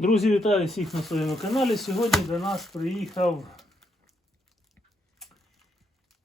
Друзі, вітаю всіх на своєму каналі. Сьогодні до нас приїхав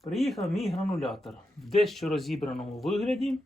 приїхав мій гранулятор в дещо розібраному вигляді.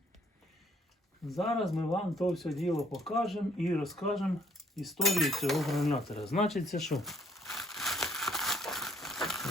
Зараз ми вам то все діло покажемо і розкажемо історію цього гранулятора. Значить, це що?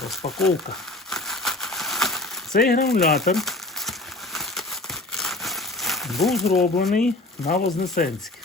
Розпаковка. Цей гранулятор був зроблений на Вознесенськ.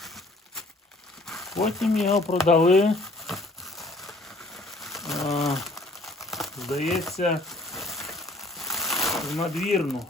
Потім його продали, здається, в надвірну.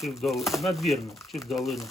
Чи в долину, надвірну, чи в долину.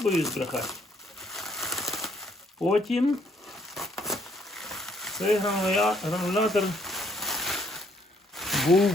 Боюсь збрехати. Потім цей грануля- гранулятор був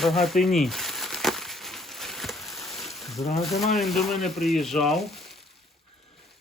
в Рогатині. З Рогатина він до мене приїжджав.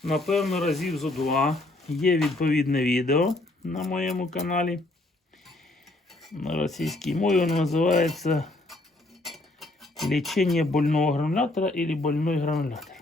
Напевно, разів зо два. Є відповідне відео на моєму каналі. На російській мові воно називається Лічення больного гранулятора або больной гранулятор.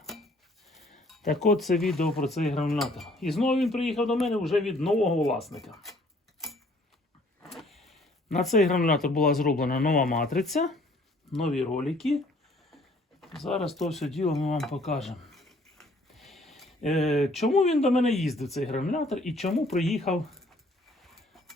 Так от це відео про цей гранулятор. І знову він приїхав до мене вже від нового власника. На цей гранулятор була зроблена нова матриця, нові ролики. Зараз то все діло ми вам покажемо. Е, чому він до мене їздив, цей гранулятор, і чому приїхав,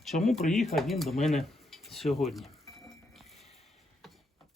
чому приїхав він до мене сьогодні?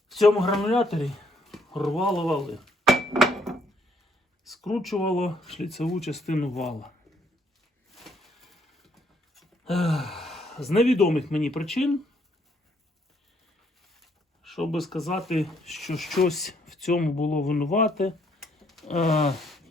В цьому грануляторі рвало вали, скручувало шліцеву частину вала. З невідомих мені причин, щоб сказати, що щось в цьому було винувате.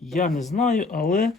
Я не знаю, але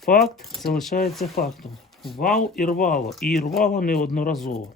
факт залишається фактом. Вал і рвало. І рвало неодноразово.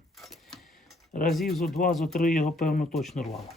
Разів зо два, зо три його, певно, точно рвало.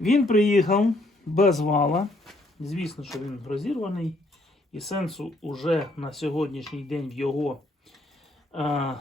Він приїхав без вала. Звісно, що він розірваний. І сенсу уже на сьогоднішній день в його, а,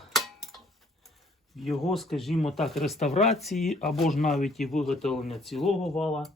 в його, скажімо так, реставрації або ж навіть і виготовлення цілого вала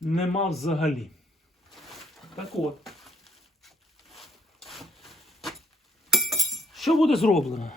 нема взагалі. Так от. Що буде зроблено?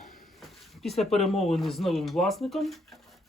Після перемовини з новим власником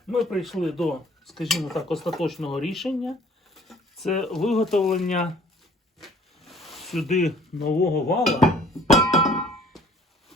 ми прийшли до, скажімо так, остаточного рішення. Це виготовлення сюди нового вала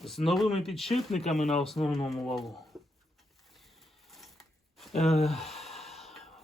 з новими підшипниками на основному валу. Е,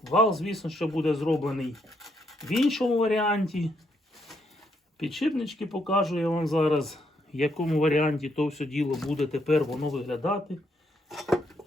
вал, звісно, що буде зроблений в іншому варіанті. Підшипнички покажу я вам зараз, в якому варіанті то все діло буде тепер воно виглядати.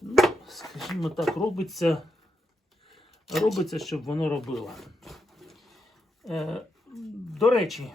Ну, скажімо так, робиться, робиться, щоб воно робило. Е, до речі,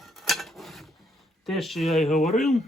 те, що я і говорив,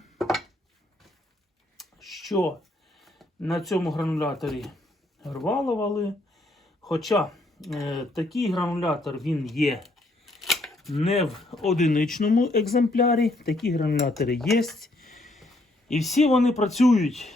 що на цьому грануляторі рвало вали. Хоча е, такий гранулятор він є не в одиничному екземплярі. Такі гранулятори є. І всі вони працюють.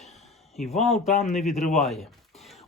І вал там не відриває.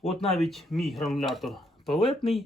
От навіть мій гранулятор пелетний,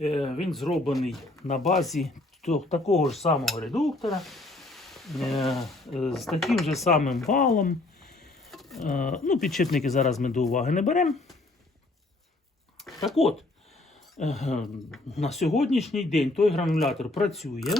е, він зроблений на базі такого ж самого редуктора, е, е, з таким же самим валом. Ну, підшипники зараз ми до уваги не беремо. Так от, на сьогоднішній день той гранулятор працює.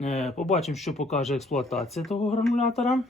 Е, Побачимо, що покаже експлуатація того гранулятора.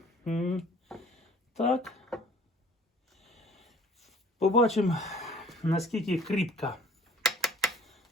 Так. Побачимо, наскільки кріпка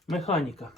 механіка.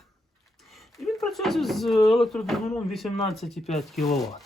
І він працює з електродвигуном 18,5 кВт.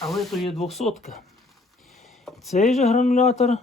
Але то є 200. Цей же гранулятор.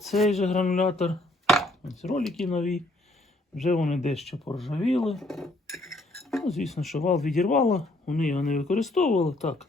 Цей же гранулятор. Ось ролики нові. Вже вони дещо поржавіли. Ну, звісно, що вал відірвало, вони його не використовували. Так.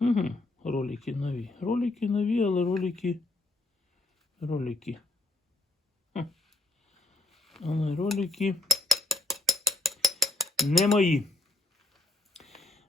Угу. Ролики нові. Ролики нові, але ролики. Ролики. Хм. Але ролики не мої.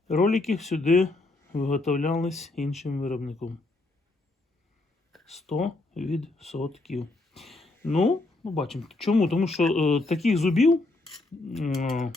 Ролики сюди виготовлялись іншим виробником. 100%. Ну, побачимо. Чому? Тому що е, таких зубів, е,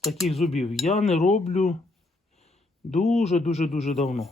таких зубів я не роблю Дуже-дуже-дуже давно.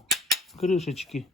Кришечки.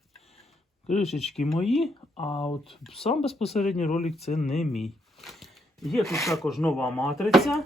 Кришечки мої, а от сам безпосередній ролик це не мій. Є тут також нова матриця.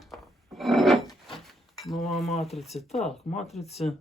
Нова матриця. Так, матриця.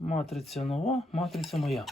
Матриця нова, матриця моя.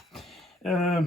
Е,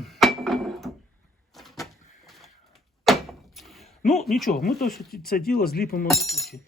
ну, нічого, ми то це діло зліпимо до кучі.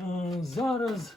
Е, зараз.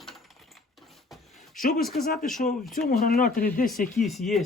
Що би сказати, що в цьому грануляторі десь якийсь є.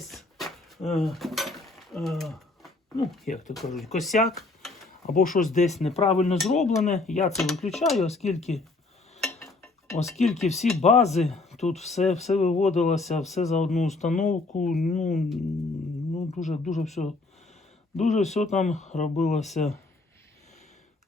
Е, е, ну, як то кажуть, косяк, або щось десь неправильно зроблене. Я це виключаю, оскільки, оскільки всі бази, тут все, все виводилося, все за одну установку. Ну, ну дуже, дуже все, дуже все там робилося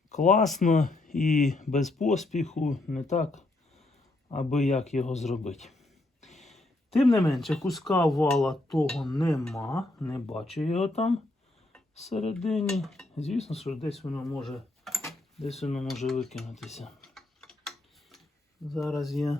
класно і без поспіху, не так, аби як його зробити. Тим не менше, куска вала того нема, не бачу його там всередині. Звісно, що десь воно може, десь воно може викинутися. Зараз я.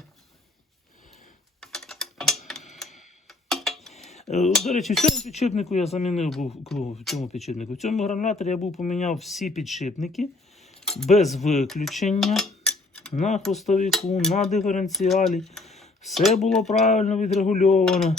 Е, До речі, в цьому підшипнику я замінив був в цьому підшипнику. В цьому грануляторі я був поміняв всі підшипники без виключення на хвостовику, на диференціалі. Все було правильно відрегульовано.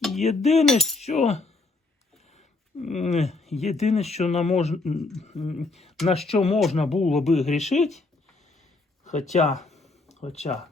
Єдине, що. Єдине, що на, мож... на що можна було би грішити. Хоча, хоча.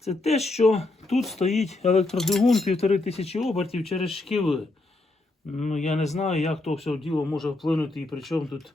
Це те, що тут стоїть електродвигун півтори тисячі обертів через шківи. Ну, я не знаю, як то все діло може вплинути і при чому тут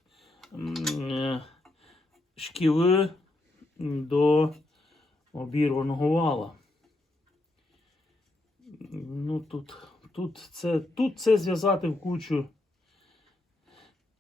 е, шківи до обірваного вала. Ну, тут, тут, це, тут це зв'язати в кучу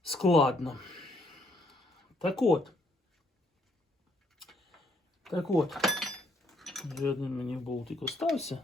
складно. Так от. Так от. Один мені болтик остався.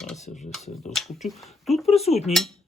Зараз я вже все розкупчу. Тут присутній.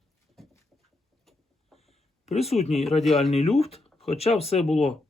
Присутній радіальний люфт, хоча все було.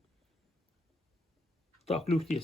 Так, люфт є.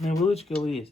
Невеличкий, але є.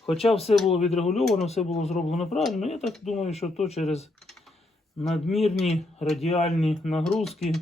Хоча все було відрегульовано, все було зроблено правильно, я так думаю, що то через надмірні радіальні нагрузки,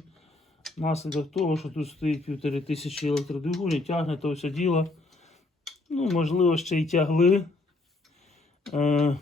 внаслідок того, що тут стоїть півтори тисячі електродвигунів, тягне то все діло. Ну, можливо, ще й тягли. Е,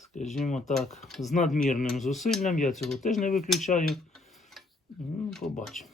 скажімо так, з надмірним зусиллям. Я цього теж не виключаю. Ну, побачимо.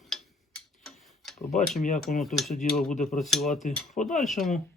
Побачимо, як воно то все діло буде працювати в подальшому.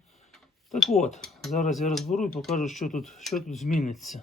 Так от, зараз я розберу і покажу, що тут, що тут зміниться.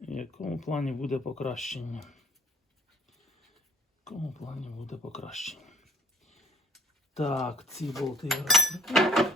В якому плані буде покращення. В якому плані буде покращення. Так, ці болти я розкрутив.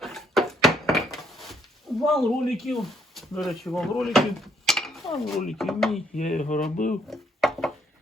Вал роликів. До речі, вал роликів. Вал роликів мій, я його робив.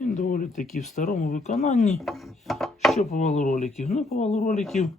Він доволі таки в старому виконанні. Що по валу роликів? Ну, по валу роликів,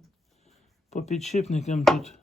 по підшипникам тут.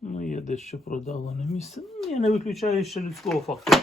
Ну, є дещо продавлене місце. Ну, я не виключаю ще людського фактору.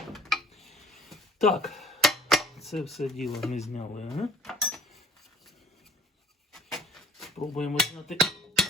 Так, це все діло ми зняли. Ага. Спробуємо зняти.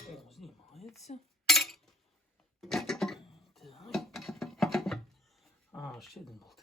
О, знімається. Так. А, ще один болтик.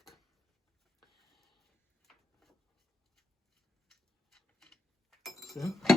Все.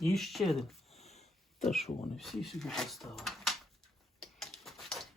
І ще один. Та що вони всі сюди поставили?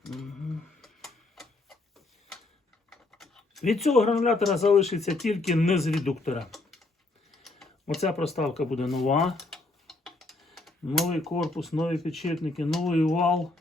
Угу. Від цього гранулятора залишиться тільки низ редуктора. Оця проставка буде нова. Новий корпус, нові підшипники, новий вал.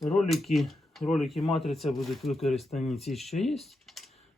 Ролики, ролики матриця будуть використані ці ще є.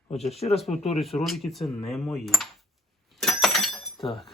Хоча, ще раз повторюсь, ролики це не мої. Так.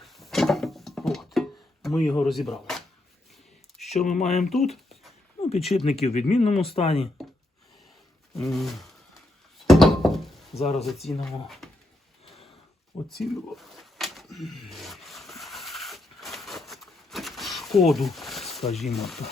От. Ми його розібрали. Що ми маємо тут? Ну, підшипники в відмінному стані. Зараз оцінимо. Оцінимо. Шкоду, скажімо так.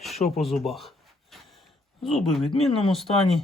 Що по зубах? Зуби в відмінному стані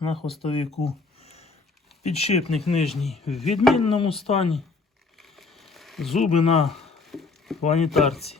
на хвостовіку. Підшипник нижній в відмінному стані. Зуби на планітарці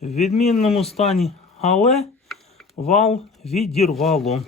в відмінному стані, але вал відірвало.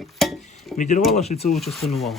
Відірвало шліцеву частину валу.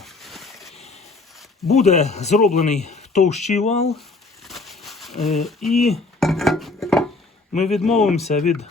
Буде зроблений товщий вал. Е, і ми відмовимося від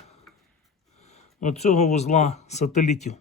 оцього вузла сателітів.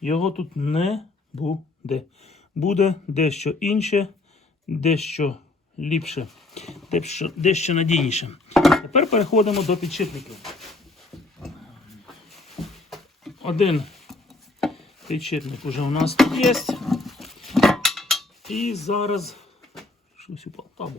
Його тут не буде. Буде дещо інше, дещо ліпше, дещо, дещо надійніше. Тепер переходимо до підшипників. Один підшипник уже у нас тут є. І зараз. Щось упало.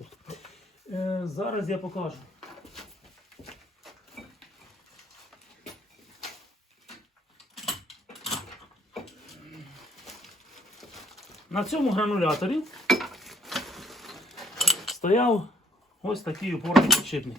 Е, зараз я покажу. На цьому грануляторі стояв ось такий опорний підшипник.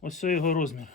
Ось це його розмір.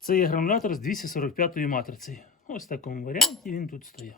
Це є гранулятор з 245 матрицею. Ось в такому варіанті він тут стояв.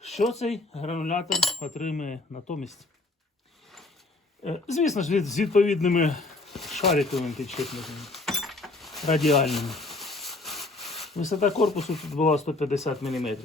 Що цей гранулятор отримує натомість? Е, Звісно ж, з відповідними шариковими підшипниками радіальними. Висота корпусу тут була 150 мм.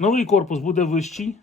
Новий корпус буде вищий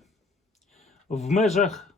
в межах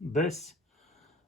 десь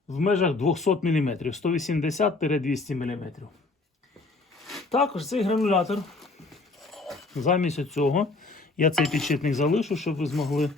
в межах 200 мм, 180-200 мм. Також цей гранулятор, замість цього, я цей підшипник залишу, щоб ви змогли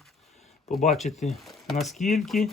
побачити, наскільки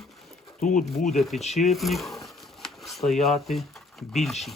тут буде підшипник стояти більший.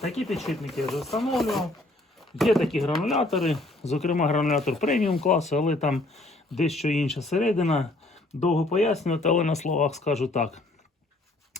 Такі підшипники я вже встановлював. Є такі гранулятори, зокрема гранулятор преміум класу, але там дещо інша середина. Довго пояснювати, але на словах скажу так.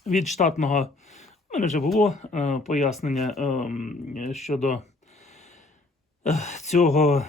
Від штатного в мене вже було е, пояснення е, щодо е, цього,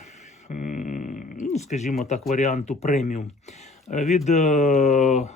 м, ну, скажімо так, варіанту преміум. Е, Від е,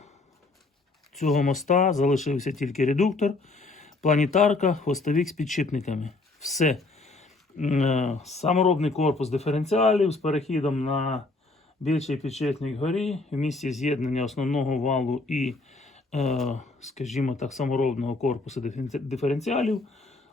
цього моста залишився тільки редуктор, планітарка, хвостовик з підшипниками. Все. Е, Саморобний корпус диференціалів з перехідом на більший підшипник горі в місці з'єднання основного валу і, е, скажімо так, саморобного корпусу диференціалів.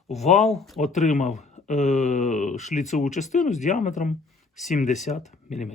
Вал отримав е, шліцеву частину з діаметром 70 мм.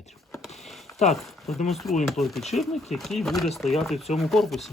Так, продемонструємо той підшипник, який буде стояти в цьому корпусі.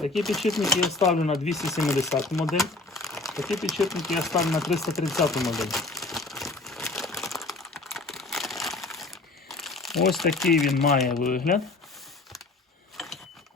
Такі підшипники я ставлю на 270 модель. Такі підшипники я ставлю на 330 модель. Ось такий він має вигляд.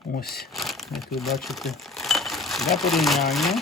Ось, як ви бачите, для порівняння.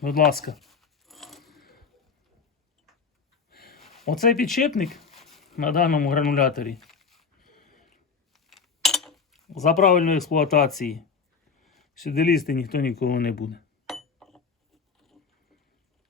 Будь ласка. Оцей підшипник на даному грануляторі за правильної експлуатації сюди лізти ніхто нікого не буде.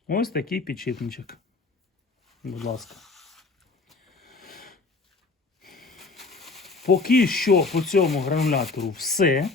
Ось такий підшипничок. Будь ласка. Поки що по цьому гранулятору все.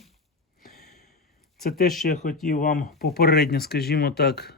Це те, що я хотів вам попередньо, скажімо так,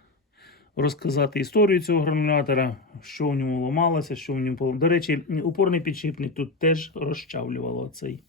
розказати історію цього гранулятора, що в ньому ламалося, що в ньому. До речі, упорний підшипник тут теж розчавлювало цей.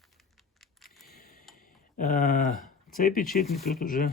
Е, цей підшипник тут уже,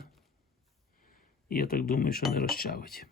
я так думаю, що не розчавить.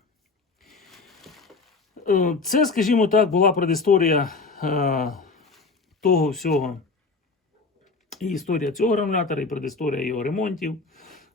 Е, Це, скажімо так, була предісторія е, того всього. І історія цього гранулятора, і предісторія його ремонтів.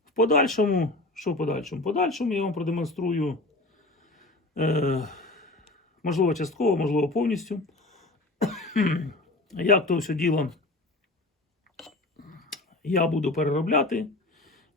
В подальшому, що в подальшому? В подальшому я вам продемонструю, е, можливо, частково, можливо, повністю, як то все діло я буду переробляти,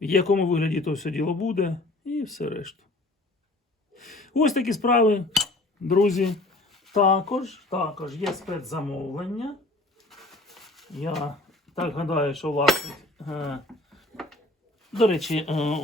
в якому вигляді то все діло буде, і все решту. Ось такі справи, друзі. Також, також є спецзамовлення. Я так гадаю, що власник. Е, до речі, е,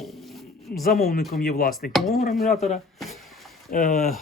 замовником є власник мого гранулятора. Е,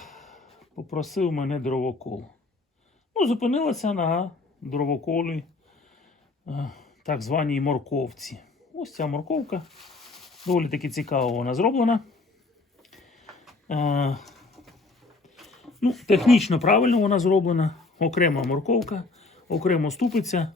попросив мене дровокол. Ну, зупинилася на дровоколі, е, так званій морковці. Ось ця морковка. Доволі таки цікаво вона зроблена. Е, ну, технічно правильно вона зроблена. Окрема морковка, окремо ступиця.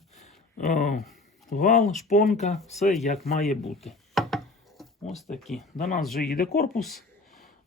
О, вал, шпонка, все як має бути. Ось такі. До нас вже їде корпус.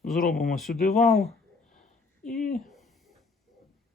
Зробимо сюди вал. І,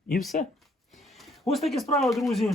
і все. Ось такі справи, друзі.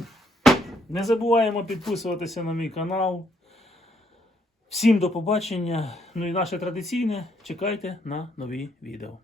Не забуваємо підписуватися на мій канал. Всім до побачення. Ну і наше традиційне. Чекайте на нові відео.